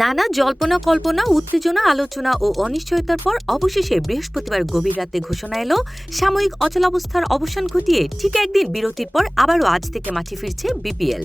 নানা জল্পনা কল্পনা উত্তেজনা, আলোচনা ও অনিশ্চয়তার পর অবশেষে বৃহস্পতিবার গভীর রাতে ঘোষণা এলো, সাময়িক অচলাবস্থার অবসান ঘটিয়ে ঠিক একদিন বিরতির পর আবারও আজ থেকে মাঠে ফিরছে বিপিএল।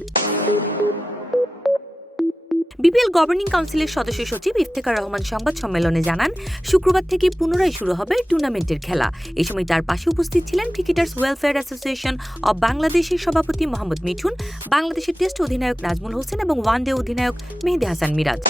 বিপিএল গভর্নিং কাউন্সিলের সদস্য সচিব ইফতেখার রহমান সংবাদ সম্মেলনে জানান, শুক্রবার থেকে পুনরায় শুরু হবে টুর্নামেন্টের খেলা। এ সময় তার পাশে উপস্থিত ছিলেন ক্রিকেটার্স ওয়েলফেয়ার অ্যাসোসিয়েশন অব বাংলাদেশের সভাপতি মোহাম্মদ মিঠুন, বাংলাদেশের টেস্ট অধিনায়ক নাজমুল হোসেন এবং ওয়ানডে অধিনায়ক মেহেদি হাসান মিরাজ।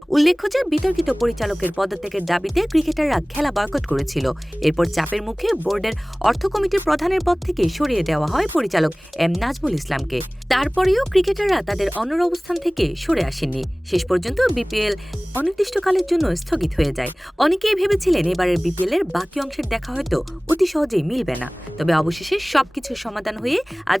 উল্লেখ্য যে বিতর্কিত পরিচালকের পদত্যাগের দাবিতে ক্রিকেটাররা খেলা বয়কট করেছিল। এরপর চাপের মুখে বোর্ডের অর্থ কমিটির প্রধানের পদ থেকে সরিয়ে দেওয়া হয় পরিচালক এম নাজমুল ইসলামকে। তারপরেও ক্রিকেটাররা তাদের অনর অবস্থান থেকে সরে আসেননি। শেষ পর্যন্ত বিপিএল অনির্দিষ্টকালের জন্য স্থগিত হয়ে যায়। অনেকেই ভেবেছিলেন এবারের বিপিএল এর বাকি অংশের দেখা হয়তো অতি সহজেই মিলবে না। তবে অবশেষে সবকিছুর সমাধান হয়ে আজ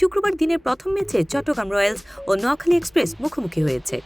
শুক্রবার দিনের প্রথম ম্যাচে চট্টগ্রাম রয়্যালস ও নোয়াখালী এক্সপ্রেস মুখোমুখি হয়েছে।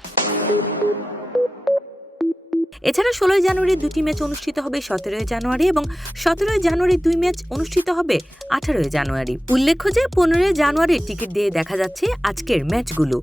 এছাড়া ষোলোই জানুয়ারি দুটি ম্যাচ অনুষ্ঠিত হবে সতেরোই জানুয়ারি এবং সতেরোই জানুয়ারি দুই ম্যাচ অনুষ্ঠিত হবে আঠারোই জানুয়ারি। উল্লেখ্য যে পনেরোই জানুয়ারির টিকিট দিয়ে দেখা যাচ্ছে আজকের ম্যাচগুলো।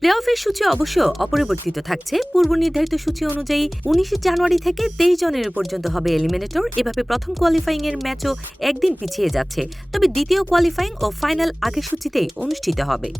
প্লে অফের সূচি অবশ্য অপরিবর্তিত থাকছে। পূর্ব নির্ধারিত সূচি অনুযায়ী উনিশে জানুয়ারি থেকে তেইশ জনের পর্যন্ত হবে এলিমিনেটর। এভাবে প্রথম কোয়ালিফাইং এর ম্যাচও একদিন পিছিয়ে যাচ্ছে। তবে দ্বিতীয় কোয়ালিফাইং ও ফাইনাল আগের সূচিতেই অনুষ্ঠিত হবে।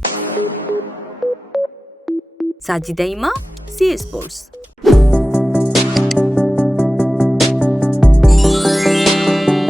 সাজিদা ইমা সি স্পোর্টস।